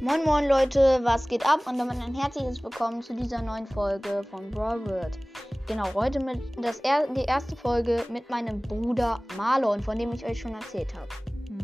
Moin Moin Leute, was geht ab? Und damit ein herzliches Willkommen zu dieser neuen Folge von Brawl World. Genau, heute mit das er, die erste Folge mit meinem Bruder Marlon, von dem ich euch schon erzählt habe.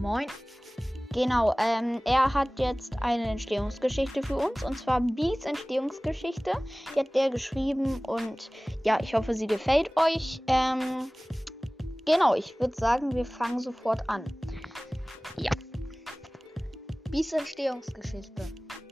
Moin. Genau, ähm, er hat jetzt eine Entstehungsgeschichte für uns und zwar Bees Entstehungsgeschichte. Die hat der geschrieben und ja, ich hoffe, sie gefällt euch. Ähm, genau, ich würde sagen, wir fangen sofort an. Bees Entstehungsgeschichte.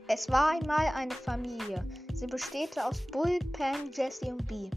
Es war einmal eine Familie. Sie besteht aus Bull, Pam, Jesse und Bee.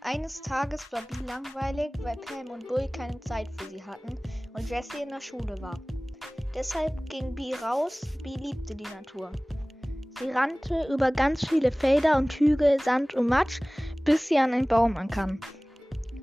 Eines Tages war Bee langweilig, weil Pam und Bull keine Zeit für sie hatten und Jesse in der Schule war. Deshalb ging Bee raus. Bee liebte die Natur. Sie rannte über ganz viele Felder und Hügel, Sand und Matsch, bis sie an einen Baum ankam.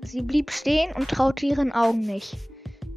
Sie blieb stehen und traute ihren Augen nicht.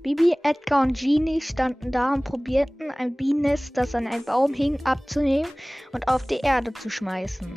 Bibi, Edgar und Genie standen da und probierten, ein Bienennest, das an einem Baum hing, abzunehmen und auf die Erde zu schmeißen.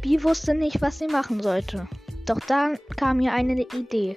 Bi wusste nicht, was sie machen sollte. Doch dann kam ihr eine Idee.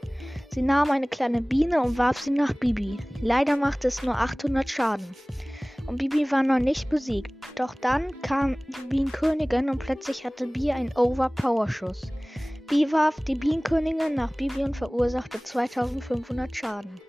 Sie nahm eine kleine Biene und warf sie nach Bibi. Leider machte es nur 800 Schaden. Und Bibi war noch nicht besiegt. Doch dann kam die Bienenkönigin und plötzlich hatte Bi einen Overpower-Schuss. Bi warf die Bienenkönigin nach Bibi und verursachte 2500 Schaden.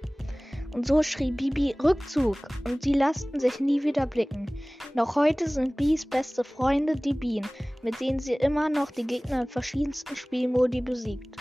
Und so schrie Bibi Rückzug und sie lassten sich nie wieder blicken. Noch heute sind Bis beste Freunde die Bienen, mit denen sie immer noch die Gegner in verschiedensten Spielmodi besiegt.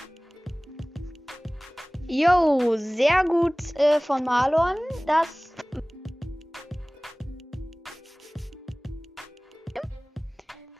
Jo, sehr gut äh, von Marlon. Das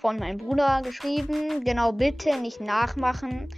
von meinem Bruder geschrieben. Genau, bitte nicht nachmachen.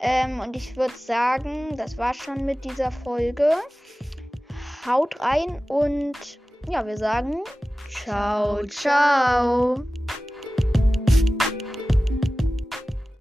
Ähm, und ich würde sagen, das war schon mit dieser Folge. Haut rein und ja, wir sagen ciao, ciao.